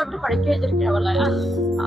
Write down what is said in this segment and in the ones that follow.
அப்படி படிக்க வச்சிருக்கேன் அவளை.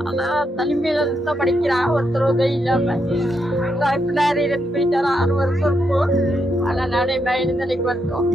அதான் தனிமையில இருந்து படிக்கிறா. ஒருத்தர் உதவி இல்லாம. நான் இருந்து போயிட்டாரா? ஆறு வருஷம் இருக்கும். ஆனா நானே பயந்து வந்தோம்.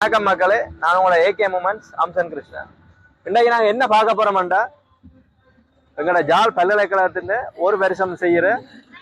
வணக்கம் மக்களே. நான் உங்களோட ஏகே மூமெண்ட்ஸ் அம்சன் கிருஷ்ணன் இன்றைக்கு நாங்க என்ன பார்க்க போறோம்டா எங்களோட ஜால் பல்கலைக்கழகத்தின் ஒரு வருஷம் செய்யற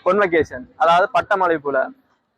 கொன்வகேஷன் அதாவது பட்டமளிப்புல.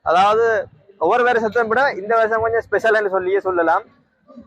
அதாவது ஒவ்வொரு வருஷத்தையும் விட இந்த வருஷம் கொஞ்சம் ஸ்பெஷல்னு சொல்லியே சொல்லலாம்.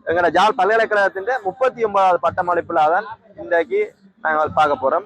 எங்களோட ஜால் பல்கலைக்கழகத்தின் முப்பத்தி ஒன்பதாவது பட்டமளிப்புல தான் இன்றைக்கு நாங்கள் பார்க்க போறோம்.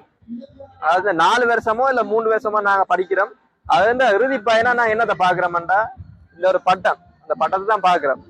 அதாவது நாலு வருஷமோ இல்ல மூணு வருஷமோ நாங்க படிக்கிறோம். அது வந்து இறுதி பயனா நான் என்னத்தை பாக்குறோம்டா இந்த ஒரு பட்டம் அந்த பட்டத்தை தான் பாக்குறோம்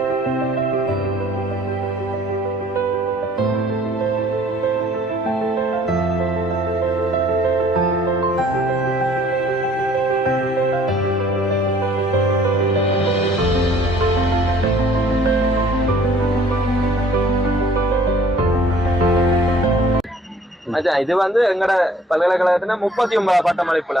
மச்சான் இது வந்து எங்கட பல்கலைக்கழகத்துல முப்பத்தி ஒன்பது பட்டமளிப்புல.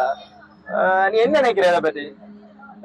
நீ என்ன நினைக்கிற இதை பத்தி?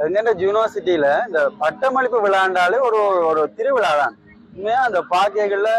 எங்கட யூனிவர்சிட்டியில இந்த பட்டமளிப்பு விழாண்டாலே ஒரு ஒரு திருவிழா தான் உண்மையா அந்த பாக்கைகள்ல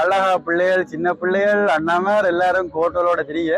அழகா பிள்ளைகள் சின்ன பிள்ளைகள் அண்ணாமார் எல்லாரும் கோட்டலோட தெரிய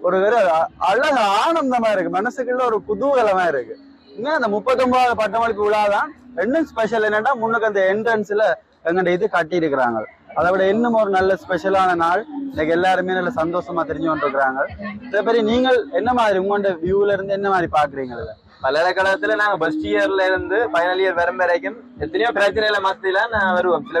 ஒரு வெறும் அழக அழகா ஆனந்தமா இருக்கு. மனசுக்குள்ள ஒரு குதூகலமா இருக்கு. இன்னும் அந்த முப்பத்தொன்பதாவது பட்டமளிப்பு விழா தான் இன்னும் ஸ்பெஷல் என்னன்னா முன்னுக்கு அந்த என்ட்ரன்ஸ்ல எங்கள்ட இது கட்டி இருக்கிறாங்க அதை விட இன்னும் ஒரு நல்ல ஸ்பெஷலான நாள். இன்னைக்கு எல்லாருமே நல்ல சந்தோஷமா தெரிஞ்சு கொண்டிருக்கிறாங்க. இதே மாதிரி நீங்கள் என்ன மாதிரி உங்களோட வியூல இருந்து என்ன மாதிரி பாக்குறீங்க இதுல? பல்கலைக்கழகத்துல நாங்க ஃபர்ஸ்ட் இயர்ல இருந்து ஃபைனல் இயர் வரும் வரைக்கும் எத்தனையோ பிரச்சனையில மத்தியில நான் வருவோம். சில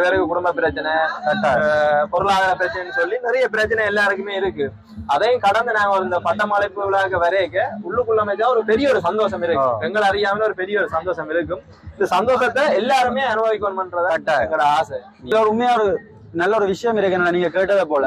பேருக்கு குடும்ப பிரச்சனை பொருளாதார பிரச்சனைன்னு சொல்லி நிறைய பிரச்சனை எல்லாருக்குமே இருக்கு. அதையும் கடந்து நாங்க ஒரு இந்த பட்டமளிப்பு விழாக்கு வரைக்க உள்ளுக்குள்ள மச்சா ஒரு பெரிய ஒரு சந்தோஷம் இருக்கு. எங்களை அறியாமல ஒரு பெரிய ஒரு சந்தோஷம் இருக்கும். இந்த சந்தோஷத்தை எல்லாருமே அனுபவிக்கணும்ன்றதா. எங்களோட ஆசை. உண்மையா ஒரு நல்ல ஒரு விஷயம் இருக்கு நீங்க கேட்டதை போல.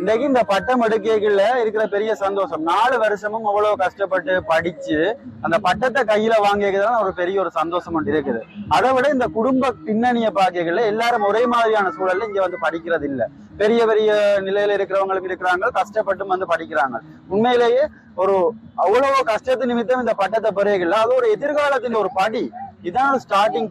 இன்றைக்கு இந்த பட்டம் எடுக்கைகள்ல இருக்கிற பெரிய சந்தோஷம். நாலு வருஷமும் அவ்வளவு கஷ்டப்பட்டு படிச்சு அந்த பட்டத்தை கையில வாங்கியதுதான் ஒரு பெரிய ஒரு சந்தோஷம் ஒன்று இருக்குது. அதை விட இந்த குடும்ப பின்னணியை பார்க்கல எல்லாரும் ஒரே மாதிரியான சூழல்ல இங்க வந்து படிக்கிறது இல்ல. பெரிய பெரிய நிலையில இருக்கிறவங்களும் இருக்கிறாங்க கஷ்டப்பட்டும் வந்து படிக்கிறாங்க. உண்மையிலேயே ஒரு அவ்வளவு கஷ்டத்து நிமித்தம் இந்த பட்டத்தை பெறுகைகள் அது ஒரு எதிர்காலத்தின் ஒரு படி. இதான் ஸ்டார்டிங்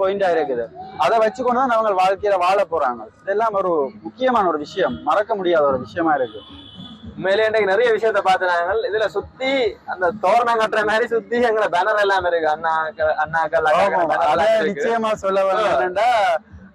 பாயிண்டா இருக்குது. அதை வச்சுக்கொண்டு தான் அவங்க வாழ்க்கையில வாழ போறாங்க. இதெல்லாம் ஒரு முக்கியமான ஒரு விஷயம். மறக்க முடியாத ஒரு விஷயமா இருக்கு. உண்மையிலே இன்றைக்கு நிறைய விஷயத்த பார்த்துனாங்க இதுல சுத்தி அந்த தோரணம் கட்டுற மாதிரி சுத்தி எங்களை பேனர் எல்லாம் இருக்கு. அண்ணாக்கள் அண்ணாக்கள். நிச்சயமா சொல்ல வர என்னன்னா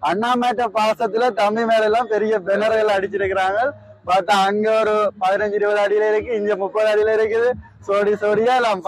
அண்ணா மேட்ட பாசத்துல தம்பி மேல எல்லாம் பெரிய பெனர்கள் அடிச்சிருக்கிறாங்க. பார்த்தா அங்க ஒரு பதினஞ்சு இருபது அடியில இருக்கு இங்க முப்பது அடியில இருக்குது. சோடி சோடியா எல்லாம்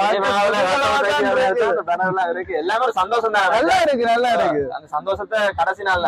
இருக்கு. எல்லாமே ஒரு சந்தோஷம் தான். நல்லா இருக்கு நல்லா இருக்கு. அந்த சந்தோஷத்தை கடைசி நாள்.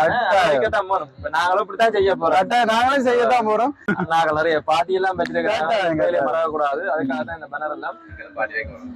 தான் போறோம். இப்ப நாங்களும் இப்படித்தான் செய்ய போறோம். நாங்களும் செய்யத்தான் போறோம். நாங்கள் நிறைய பாட்டி எல்லாம் கட்டாயம். மறக்கக்கூடாது. அதுக்காக தான் இந்த பேனர் எல்லாம்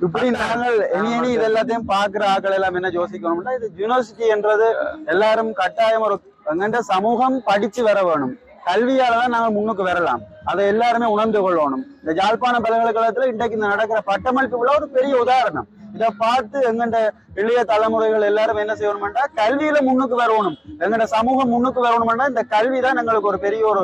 இப்படி நாங்கள் இனி இனி இது எல்லாத்தையும் பாக்குற ஆட்கள் எல்லாம் என்ன யோசிக்கணும்னா இது யூனிவர்சிட்டி என்றது எல்லாரும் கட்டாயம் ஒரு எங்கண்ட சமூகம் படிச்சு வர வேணும். கல்வியால தான் நாங்கள் முன்னுக்கு வரலாம். அதை எல்லாருமே உணர்ந்து கொள்ளணும். இந்த யாழ்ப்பாண பல்கலைக்கழகத்துல இன்றைக்கு நடக்கிற பட்டமளிப்பு விழா ஒரு பெரிய உதாரணம். இதை பார்த்து எங்கண்ட இளைய தலைமுறைகள் எல்லாரும் என்ன செய்யணும்னா கல்வியில முன்னுக்கு வரணும். எங்கட சமூகம் முன்னுக்கு வரணும்னா இந்த கல்வி தான் எங்களுக்கு ஒரு பெரிய ஒரு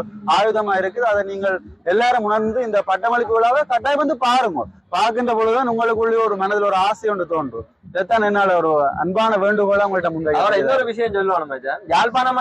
ஆயுதமா இருக்குது. அதை நீங்கள் எல்லாரும் உணர்ந்து இந்த பட்டமளிப்பு விழாவை கட்டாயம் வந்து பாருங்க. பார்க்கின்ற பொழுதுதான் உங்களுக்குள்ளே ஒரு மனதில் ஒரு ஆசை ஒன்று தோன்றும். இதைத்தான் என்னால ஒரு அன்பான வேண்டுகோளா உங்கள்ட்ட அவரை முந்தைய இன்னொரு விஷயம் மச்சான். யாழ்ப்பாணம்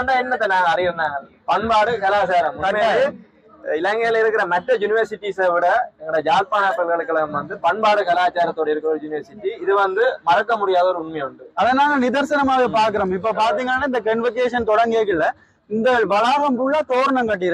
நாங்க அறியறாங்க பண்பாடு கலாச்சாரம். இலங்கையில இருக்கிற மற்ற யூனிவர்சிட்டிஸை விட எங்களோட யாழ்ப்பாண பல்கலைக்கழகம் வந்து பண்பாடு கலாச்சாரத்தோட இருக்கிற ஒரு யூனிவர்சிட்டி இது வந்து மறக்க முடியாத ஒரு உண்மை உண்டு. அதை நாங்க நிதர்சனமாக பாக்குறோம் இப்ப பாத்தீங்கன்னா இந்த கன்வகேஷன் தொடங்கியதுல இந்த வளாகம் ஃபுல்லா தோரணம் கட்டி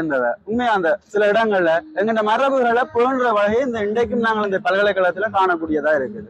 உண்மையா அந்த சில இடங்கள்ல. எங்கட மரபுகளை பேணுற வகையை இந்த இன்றைக்கும் நாங்கள் இந்த பல்கலைக்கழகத்துல காணக்கூடியதா இருக்குது.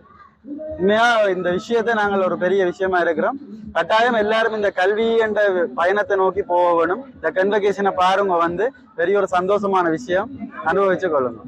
உண்மையா இந்த விஷயத்தை நாங்கள் ஒரு பெரிய விஷயமா இருக்கிறோம். கட்டாயம் எல்லாரும் இந்த கல்வி என்ற பயணத்தை நோக்கி போக வேணும். இந்த கன்வகேஷனை பாருங்க வந்து பெரிய ஒரு சந்தோஷமான விஷயம். அனுபவிச்சு கொள்ளுங்க.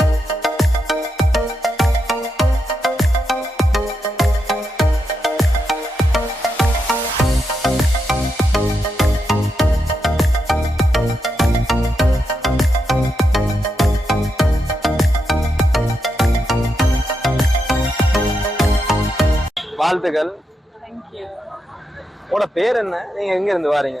பேர் என்ன? நீங்க எங்க இருந்து வாரீங்க.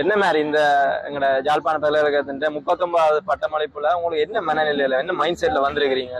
என்ன மாதிரி இந்த எங்கட ஜாழ்ப்பாண பல்கலைக்கழகத்தின் முப்பத்தொன்பதாவது பட்டமளிப்புல உங்களுக்கு என்ன மனநிலையில என்ன மைண்ட் செட்ல வந்திருக்கிறீங்க?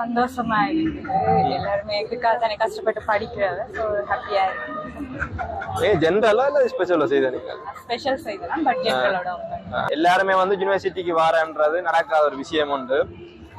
சந்தோஷமா இருக்குது எல்லாருமே இதுக்காக தானே கஷ்டப்பட்டு படிக்கிறது ஸோ ஹாப்பியா இருக்கு. ஏன் ஜென்ரலா இல்ல ஸ்பெஷலா செய்த நீங்க? ஸ்பெஷல் செய்தலாம் பட் ஜென்ரலோட எல்லாருமே வந்து யூனிவர்சிட்டிக்கு வரன்றது நடக்காத ஒரு விஷயம் உண்டு.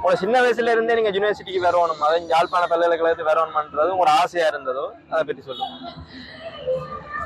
உங்களோட சின்ன வயசுல இருந்தே நீங்க யூனிவர்சிட்டிக்கு வரணும்? அதை யாழ்ப்பாண பல்கலைக்கழகத்துக்கு வரணும்ன்றது உங்களோட ஆசையா இருந்ததோ அதை பற்றி சொல்லுங்க.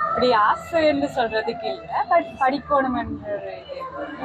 அப்படி ஆசைன்னு சொல்றதுக்கு இல்லை பட் படிக்கணும் என்ற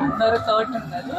இன்னொரு தாட் இருந்தது.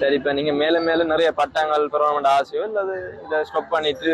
சரி இப்ப நீங்க மேல மேல நிறைய பட்டங்கள் பெறணும்ன்ற ஆசையோ இல்லது இதை ஸ்டாப் பண்ணிட்டு?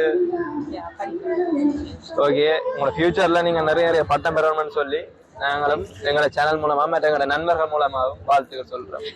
ஓகே உங்களோட ஃபியூச்சர்ல நீங்க நிறைய நிறைய பட்டம் பெறணும்னு சொல்லி நாங்களும் எங்களோட சேனல் மூலமா மற்ற எங்களோட நண்பர்கள் மூலமாகவும் வாழ்த்துக்கள் சொல்றோம்.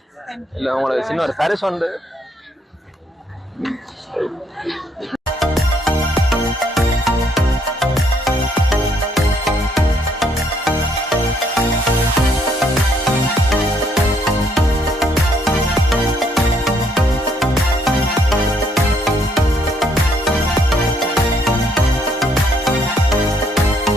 இல்ல உங்களுக்கு சின்ன ஒரு பரிசு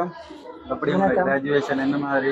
வணக்கம். எப்படி கிராஜுவேஷன் என்ன மாதிரி?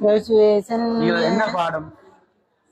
கிராஜுவேஷன் என்ன பாடம்?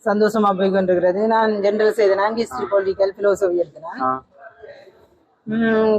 சந்தோஷமா போய் கொண்டிருக்கிறது நான் ஜெனரல் செய்தேன் ஹிஸ்டரி பொலிட்டிக்கல் பிலோசபி எடுத்தேன்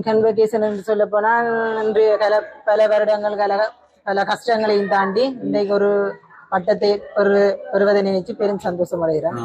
கன்வகேஷன் என்று சொல்ல போனால் இன்று பல பல வருடங்கள் பல பல கஷ்டங்களையும் தாண்டி இன்றைக்கு ஒரு பட்டத்தை பெறு பெறுவதை நினைச்சு பெரும் சந்தோஷம் அடைகிறேன்.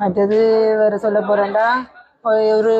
மற்றது வேற சொல்ல போறேன்டா? ஒரு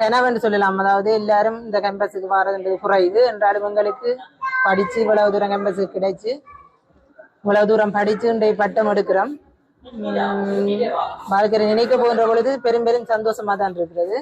கனவுன்னு சொல்லலாம். அதாவது எல்லாரும் இந்த கேம்பஸுக்கு வர்றதுன்றது குறையுது என்றாலும் எங்களுக்கு படிச்சு இவ்வளவு தூரம் கேம்பஸுக்கு கிடைச்சு இவ்வளவு தூரம் படிச்சு இன்றைய பட்டம் எடுக்கிறோம். வாழ்க்கையை நினைக்க போகின்ற பொழுது பெரும் பெரும் சந்தோஷமா தான் இருக்கிறது.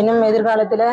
இன்னும் எதிர்காலத்துல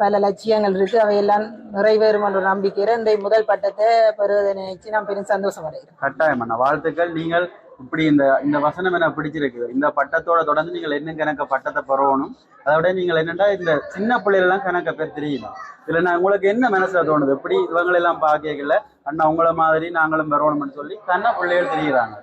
பல லட்சியங்கள் இருக்கு. அவையெல்லாம் நிறைவேறும் என்ற நம்பிக்கையில் நம்பிக்கையில இந்த முதல் பட்டத்தை பெறுவதை நினைச்சு நான் பெரும் சந்தோஷம் அடைகிறேன் கட்டாயம் வாழ்த்துக்கள். நீங்கள் இப்படி இந்த இந்த வசனம் எனக்கு பிடிச்சிருக்குது இந்த பட்டத்தோட தொடர்ந்து நீங்கள் என்ன கணக்க பட்டத்தை பெறணும்? அதை விட நீங்கள் என்னடா இந்த சின்ன பிள்ளைகளெல்லாம் கணக்க பேர் தெரியல இதுல நான் உங்களுக்கு என்ன மனசுல தோணுது? எப்படி இவங்களெல்லாம் பார்க்கல அண்ணா உங்கள மாதிரி நாங்களும் பெறணும்னு சொல்லி கண்ண பிள்ளைகள் தெரியுறாங்க.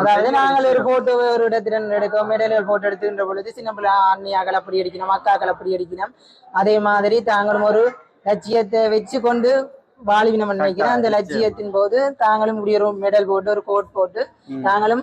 அதாவது நாங்கள் ஒரு. போட்டோ ஒரு இடத்துல எடுக்கோம் மெடலியல் போட்டோ எடுத்துக்கின்ற பொழுது சின்ன பிள்ளை அண்ணியாக்கள் அப்படி அடிக்கணும். அக்காக்கள் அப்படி அடிக்கணும். அதே மாதிரி தாங்களும் ஒரு லட்சியத்தை வச்சு கொண்டு வாழ்வினம் நினைக்கிறேன் அந்த லட்சியத்தின் போது தாங்களும் இப்படி ஒரு மெடல் போட்டு ஒரு கோட் போட்டு தாங்களும்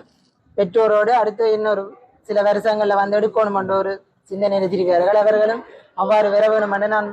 பெற்றோரோடு அடுத்து இன்னொரு சில வருஷங்கள்ல வந்து எடுக்கணும் என்ற ஒரு சிந்தனை இருக்கிறார்கள். அவர்களும் அவ்வாறு வர வேணும் என்று நான்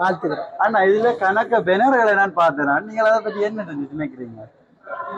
வாழ்த்துகிறேன். அண்ணா இதுல கணக்க பெனர்களை நான் பார்த்தேன் நீங்கள் அதை பத்தி என்ன நினைக்கிறீங்க?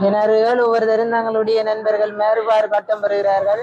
கிணறுகள் ஒவ்வொருத்தரும் தங்களுடைய நண்பர்கள் மேறுபாறு பட்டம் பெறுகிறார்கள்.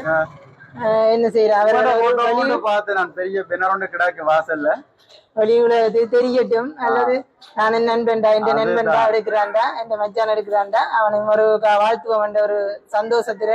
என்ன நான் பெரிய கிடக்கு வாசல்ல. வெளி உலகத்துக்கு தெரியட்டும். அல்லது நான் என் நண்பன்டா என். நண்பன்டா எடுக்கிறான்டா என் மச்சான் எடுக்கிறான்டா அவனுக்கு ஒரு வாழ்த்துவம் என்ற ஒரு சந்தோஷத்துல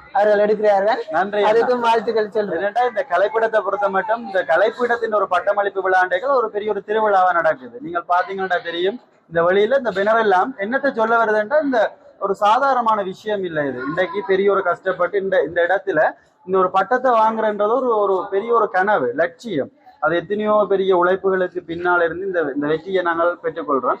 அவர்கள் எடுக்கிறார்கள். நன்றி. அதுக்கும் வாழ்த்துக்கள் சொல்றேன் இந்த கலைப்பீடத்தை பொறுத்த மட்டும் இந்த கலைப்பீடத்தின் ஒரு பட்டமளிப்பு விழாண்டைகள் ஒரு பெரிய ஒரு திருவிழாவா நடக்குது. நீங்கள் பாத்தீங்கன்னா தெரியும் இந்த வழியில இந்த பினர் எல்லாம் என்னத்தை சொல்ல வருதுன்றா இந்த ஒரு சாதாரணமான விஷயம் இல்லை இது. இன்றைக்கு பெரிய ஒரு கஷ்டப்பட்டு இந்த இந்த இடத்துல இந்த ஒரு பட்டத்தை வாங்குறன்றது ஒரு ஒரு பெரிய ஒரு கனவு லட்சியம். அது எத்தனையோ பெரிய உழைப்புகளுக்கு பின்னால் இருந்து இந்த இந்த வெற்றியை நாங்கள் பெற்றுக்கொள்றோம்.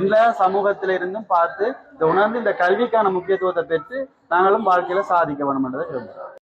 எல்லா சமூகத்தில இருந்தும் பார்த்து இந்த உணர்ந்து இந்த கல்விக்கான முக்கியத்துவத்தை பெற்று நாங்களும் வாழ்க்கையில சாதிக்க வேணும் என்றதை விரும்புகிறோம்.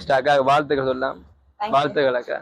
ஃபர்ஸ்ட் அக்கா வாழ்த்துக்கள் சொல்லலாம். வாழ்த்துக்கள் அக்கா.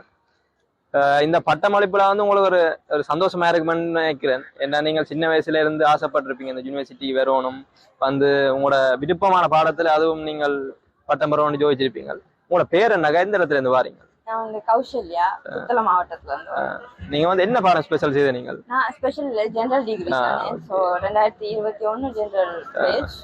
இந்த பட்டமளிப்புல வந்து உங்களுக்கு ஒரு ஒரு சந்தோஷமா இருக்குமென்னு நினைக்கிறேன். ஏன்னா நீங்கள் சின்ன வயசுல இருந்து ஆசைப்பட்டிருப்பீங்க. இந்த யூனிவர்சிட்டி வரணும் வந்து உங்களோட விருப்பமான பாடத்துல அதுவும் நீங்கள் பட்டம் பெறணும்னு ஜோதிச்சிருப்பீங்க உங்களோட பேர் என்னக்கா எந்த இடத்துல இருந்து வாரீங்க? கௌசல்யா மாவட்டத்துல இருந்து. நீங்க வந்து என்ன பாடம் ஸ்பெஷல் செய்த நீங்கள்? நான் ஸ்பெஷல் ஜெனரல் டிகிரி ஸோ ரெண்டாயிரத்தி இருபத்தி ஒன்று general page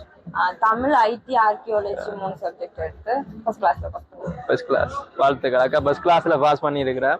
Tamil IT archaeology மூணு சப்ஜெக்ட் எடுத்து ஃபர்ஸ்ட் கிளாஸ்ல ஃபர்ஸ்ட் கிளாஸ் வாழ்த்துக்கள் அக்கா ஃபர்ஸ்ட் கிளாஸ்ல பாஸ் பண்ணி இருக்கிறேன்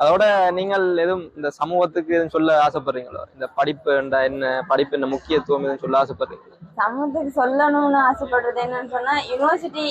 அதோட நீங்கள் எதுவும் இந்த சமூகத்துக்கு எதுவும் சொல்ல ஆசைப்படுறீங்களோ? இந்த படிப்பு என்ன? படிப்பு என்ன முக்கியத்துவம் எதுவும் சொல்ல ஆசைப்படுறீங்களோ? சமூகத்துக்கு சொல்லணும்னு ஆசைப்படுறது என்னன்னு சொன்னா யூனிவர்சிட்டி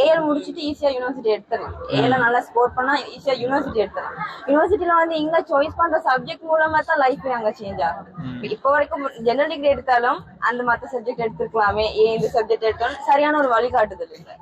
ஏஎல் முடிச்சுட்டு ஈஸியா யூனிவர்சிட்டி எடுத்துடலாம். ஏல நல்லா ஸ்கோர் பண்ணா ஈஸியா யூனிவர்சிட்டி எடுத்துடலாம். யூனிவர்சிட்டில வந்து இங்க சாய்ஸ் பண்ற சப்ஜெக்ட் மூலமா தான் லைஃப் அங்க சேஞ்ச் ஆகும். இப்போ வரைக்கும் ஜெனரல் டிகிரி எடுத்தாலும் அந்த மத்த சப்ஜெக்ட் எடுத்துருக்கலாமே. ஏன் இந்த சப்ஜெக்ட் எடுத்தாலும் சரியான ஒரு வழிகாட்டுதல் இல்லை.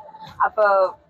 அப்போ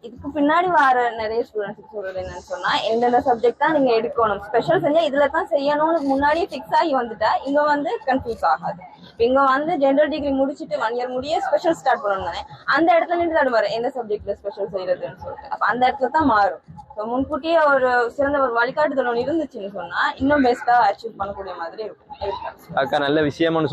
இதுக்கு பின்னாடி வர நிறைய ஸ்டூடெண்ட்ஸ்க்கு சொல்றது என்னன்னு சொன்னா எந்தெந்த சப்ஜெக்ட் தான் நீங்க எடுக்கணும். ஸ்பெஷல் செஞ்சா இதுல தான் செய்யணும்னு முன்னாடியே ஃபிக்ஸ் ஆகி வந்துட்டா இங்க வந்து கன்ஃபியூஸ் ஆகாது. இங்க வந்து ஜென்ரல் டிகிரி முடிச்சுட்டு ஒன் இயர் முடிய ஸ்பெஷல் ஸ்டார்ட் பண்ணணும் தானே அந்த இடத்துல நின்று தடுமாறு எந்த சப்ஜெக்ட்ல ஸ்பெஷல் செய்யறதுன்னு சொல்லிட்டு. அப்ப அந்த இடத்துல தான் மாறும். முன்கூட்டியே ஒரு சிறந்த ஒரு வழிகாட்டுதல் ஒன்று இருந்துச்சுன்னு சொன்னா இன்னும் பெஸ்டா அச்சீவ் பண்ணக்கூடிய மாதிரி இருக்கும் இருக்கும். அக்கா நல்ல விஷயம்னு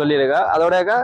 சொல்லியிருக்கா. அதோட அக்கா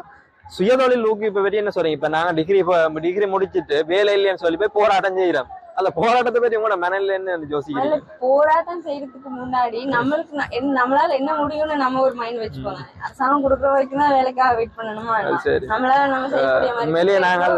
சுயதொழில் ஊக்குவிப்பு பற்றி என்ன சொல்றீங்க? இப்ப நாங்க டிகிரி டிகிரி முடிச்சிட்டு வேலை இல்லைன்னு சொல்லி போய் போராட்டம் செய்யறோம் அந்த போராட்டத்தை பத்தி உங்களோட மனநில என்ன யோசிக்கிறீங்க? போராட்டம் செய்யறதுக்கு முன்னாடி நம்மளுக்கு நம்மளால என்ன முடியும்னு நம்ம ஒரு மைண்ட் வச்சுக்கோங்க. அரசாங்கம் கொடுக்குற வரைக்கும் தான் வேலைக்காக வெயிட் பண்ணணுமா? சரி. நம்மளால நம்ம செய்யக்கூடிய நாங்கள்.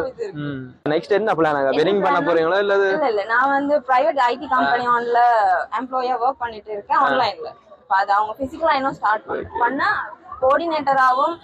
நெக்ஸ்ட் என்ன பிளான் அக்கா வெரிங் பண்ண போறீங்களா இல்ல இல்ல. நான் வந்து பிரைவேட் ஐடி கம்பெனி ஆன்ல எம்ப்ளாயா ஒர்க் பண்ணிட்டு இருக்கேன் ஆன்லைன்ல அது அவங்க பிசிக்கலா இன்னும் ஸ்டார்ட் பண்ண பண்ணா கோஆர்டினேட்டராகவும்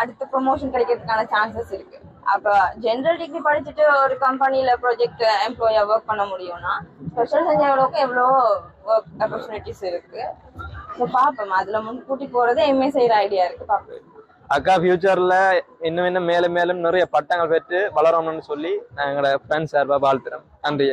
அடுத்த ப்ரொமோஷன் கிடைக்கிறதுக்கான சான்சஸ் இருக்கு. அப்ப ஜென்ரல் டிகிரி படிச்சுட்டு ஒரு கம்பெனில ப்ராஜெக்ட் எம்ப்ளாயா ஒர்க் பண்ண முடியும்னா ஸ்பெஷல் செஞ்ச எவ்வளோ ஒர்க் ஆப்பர்ச்சுனிட்டிஸ் இருக்கு. ஸோ பார்ப்போம் அதுல முன்கூட்டி போறது எம்ஏ செய்யற ஐடியா இருக்கு. பார்ப்போம் அக்கா ஃபியூச்சர்ல இன்னும் இன்னும் மேலும் மேலும் நிறைய பட்டங்கள் பெற்று வளரணும்னு சொல்லி நான் எங்களோட ஃப்ரெண்ட்ஸ் சார்பா வாழ்த்துறோம் நன்றி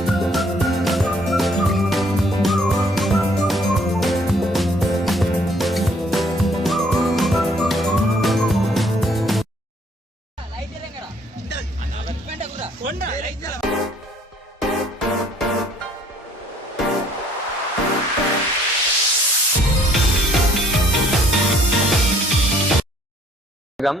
வணக்கம்.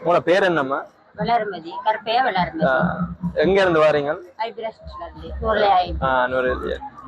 உங்களோட பேர் என்னம்மா? வளர்மதி. கருப்பையா வளர்மதி. எங்க இருந்து. வாரீங்க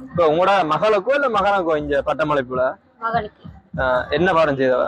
இப்போ உங்களோட மகளுக்கோ இல்ல மகனுக்கோ இங்க பட்டமளிப்புல? மகனுக்கு. என்ன பாடம் செய்தவ?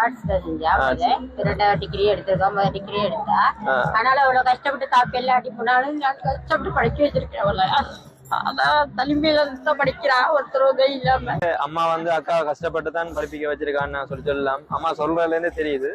ஆர்ட்ஸ் தான் செஞ்சா முதல்ல ரெண்டாவது டிகிரி எடுத்திருக்கா முதல் டிகிரி எடுத்தா. அதனால அவ்வளவு கஷ்டப்பட்டு காப்பி எல்லாம் அடி போனாலும் கஷ்டப்பட்டு படிக்க வச்சிருக்கேன் அவளை. அதான் தலைமையில இருந்து தான் படிக்கிறா ஒருத்தர் உதவி இல்லாம. அம்மா வந்து அக்கா கஷ்டப்பட்டு தான் படிப்பிக்க வச்சிருக்கான்னு சொல்லி சொல்லலாம். அம்மா சொல்றதுல இருந்தே தெரியுது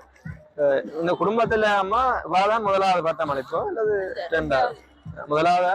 இந்த குடும்பத்துல அம்மா வாதான் முதலாவது பட்டமளிப்போ அல்லது ரெண்டாவது? முதலாவதா?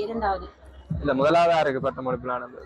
இரண்டாவது. இல்ல முதலாவதா இருக்கு மத்தி ரெண்டாவது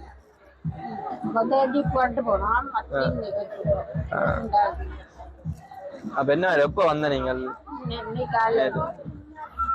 அப்ப என்ன எப்ப வந்த நீங்கள்?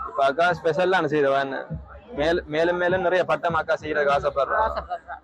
இப்ப அக்கா ஸ்பெஷல்லா செய்தவா என்ன? மேலும் மேலும் மேலும் நிறைய பட்டம் அக்கா செய்யறதுக்கு ஆசைப்படுறா ஆசைப்படுறான்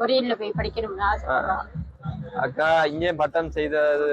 கொரியன்ல போய் படிக்கணும்னு ஆசைப்படுறான் அக்கா இங்கேயும் பட்டம் செய்தது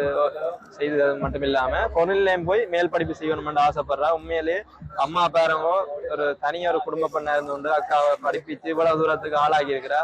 செய்தது மட்டும் இல்லாம பொருள்லயும் போய் மேல் படிப்பு செய்யணும்னு ஆசைப்படுறா. உண்மையிலேயே அம்மா பேரவோ ஒரு தனியா ஒரு குடும்ப பெண்ணா இருந்து கொண்டு அக்காவை படிப்பிச்சு இவ்வளவு தூரத்துக்கு ஆளாகி இருக்கிறா.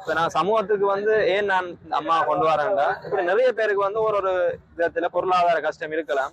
இப்ப நான் சமூகத்துக்கு வந்து ஏன் நான் அம்மா கொண்டு வரேன்டா? இப்படி நிறைய பேருக்கு வந்து ஒரு ஒரு விதத்துல பொருளாதார கஷ்டம் இருக்கலாம்.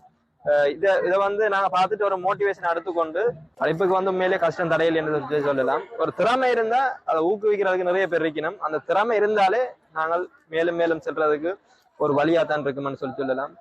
இத இத வந்து நாங்க பார்த்துட்டு ஒரு மோட்டிவேஷன் எடுத்துக்கொண்டு படிப்புக்கு வந்து உண்மையிலே கஷ்டம் தடையில் என்று சொல்லி சொல்லலாம். ஒரு திறமை இருந்தா அதை ஊக்குவிக்கிறதுக்கு நிறைய பேர் இருக்கணும். அந்த திறமை இருந்தாலே நாங்கள் மேலும் மேலும் செல்றதுக்கு ஒரு வழியாக தான் இருக்குமென்னு சொல்லி சொல்லலாம்.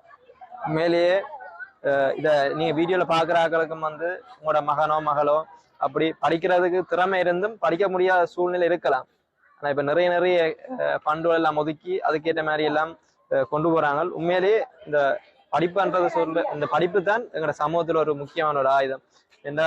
உண்மையிலேயே இதை நீங்கள் நீங்க வீடியோல பாக்குற வந்து உங்களோட மகனோ மகளோ அப்படி படிக்கிறதுக்கு திறமை இருந்தும் படிக்க முடியாத சூழ்நிலை இருக்கலாம். ஆனா இப்ப நிறைய நிறைய ஃபண்டுகள் எல்லாம் ஒதுக்கி அதுக்கேற்ற மாதிரி எல்லாம் கொண்டு போறாங்க. உண்மையிலேயே இந்த படிப்புன்றத சொல்ற இந்த படிப்பு தான் எங்களோட சமூகத்துல ஒரு முக்கியமான ஒரு ஆயுதம். ஏன்னா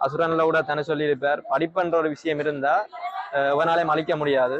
அசுரன்ல கூட தன சொல்லியிருப்பார். படிப்புன்ற ஒரு விஷயம் இருந்தா அஹ் எவனாலையும் அழிக்க முடியாது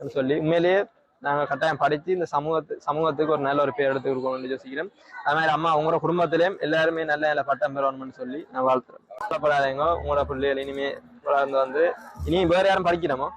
சொல்லி உண்மையிலேயே நாங்க கட்டாயம் படிச்சு இந்த சமூகத்து சமூகத்துக்கு ஒரு நல்ல ஒரு பேர் எடுத்து கொடுக்கணும்னு யோசிக்கிறேன் அது மாதிரி அம்மா உங்களோட குடும்பத்திலேயும் எல்லாருமே நல்ல நல்ல பட்டம் பெறணும்னு சொல்லி நான் வாழ்த்துறேன். கவலைப்படாதீங்க உங்களோட பிள்ளைகள் இனிமே வளர்ந்து வந்து இனி வேற யாரும் படிக்கிறோமோ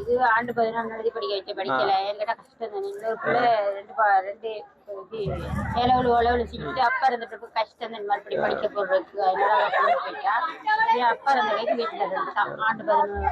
இது ஆண்டு பதினொன்று படிக்க வைக்க படிக்கல. என்கிட்ட கஷ்டம் தானே. இன்னொரு பிள்ளை ரெண்டு ரெண்டு ஏழவளு ஓலவளு சிக்கிட்டு அப்பா இருந்துட்டு கஷ்டம் தான் மறுபடியும் படிக்க போடுறதுக்கு அதனால கொண்டு போயிட்டா. என் அப்பா இருந்த வரைக்கும் வீட்டுல இருந்துட்டான் ஆண்டு பதினொன்று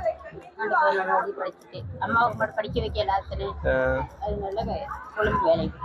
ஆண்டு பதினொன்று படிச்சுட்டு. அம்மாவுக்கு மட்டும் படிக்க வைக்கல அஹ் அதனால கொழும்பு வேலைக்கு.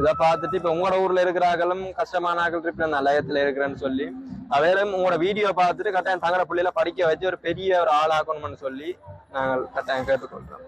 இதை பார்த்துட்டு இப்ப உங்களோட ஊர்ல இருக்கிறார்களும் கஷ்டமான ஆக்கள் இப்ப நான் லயத்துல இருக்கிறேன்னு சொல்லி அவையிலும் உங்களோட வீடியோ பார்த்துட்டு கட்டாயம் தங்குற பிள்ளைல படிக்க வச்சு ஒரு பெரிய ஒரு ஆளாக்கணும்னு சொல்லி நாங்கள் கட்டாயம் கேட்டுக்கொள்றோம்.